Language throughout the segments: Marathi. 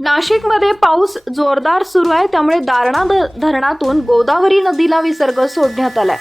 नाशिकमध्ये पाऊस जोरदार सुरू आहे त्यामुळे दारणा ध- धरणातून गोदावरी नदीला विसर्ग सोडण्यात आलाय.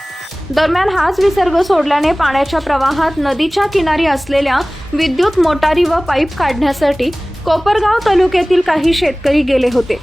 दरम्यान हाच विसर्ग सोडल्याने पाण्याच्या प्रवाहात नदीच्या किनारी असलेल्या विद्युत मोटारी व पाईप काढण्यासाठी कोपरगाव तालुक्यातील काही शेतकरी गेले होते.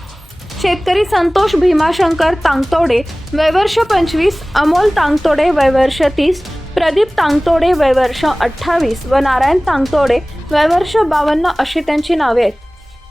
शेतकरी संतोष भीमाशंकर तांगतोडे वयवर्ष पंचवीस अमोल तांगतोडे वयवर्ष तीस प्रदीप तांगतोडे वयवर्ष अठ्ठावीस व नारायण तांगतोडे वयवर्ष बावन्न अशी त्यांची नावे आहेत.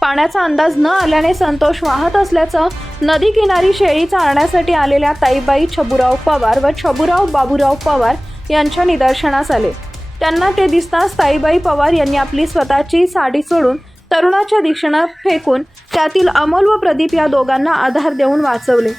पाण्याचा अंदाज न आल्याने संतोष वाहत असल्याचं नदी किनारी शेळी चारण्यासाठी आलेल्या ताईबाई छबुराव पवार व छबुराव बाबुराव पवार यांच्या निदर्शनास आले. त्यांना ते दिसताच ताईबाई पवार यांनी आपली स्वतःची साडी सोडून तरुणाच्या दिशेनं फेकून त्यातील अमोल व प्रदीप या दोघांना आधार देऊन वाचवले.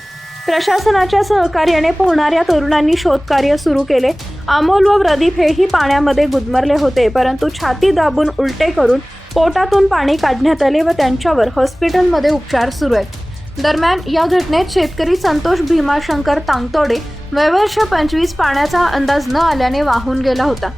प्रशासनाच्या सहकार्याने पोहणाऱ्या तरुणांनी शोधकार्य सुरू केले. अमोल व प्रदीप हेही पाण्यामध्ये गुदमरले होते परंतु छाती दाबून उलटे करून पोटातून पाणी काढण्यात आले व त्यांच्यावर हॉस्पिटलमध्ये उपचार सुरू आहेत. दरम्यान या घटनेत शेतकरी संतोष भीमाशंकर तांगतोडे वयवर्ष पंचवीस पाण्याचा अंदाज न आल्याने वाहून गेला होता.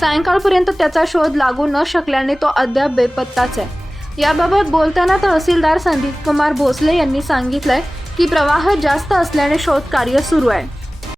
सायंकाळपर्यंत त्याचा शोध लागू न शकल्याने तो अद्याप बेपत्ताच आहे. याबाबत बोलताना तहसीलदार संदीप कुमार भोसले यांनी सांगितलंय की प्रवाह जास्त असल्याने शोध कार्य सुरू आहे.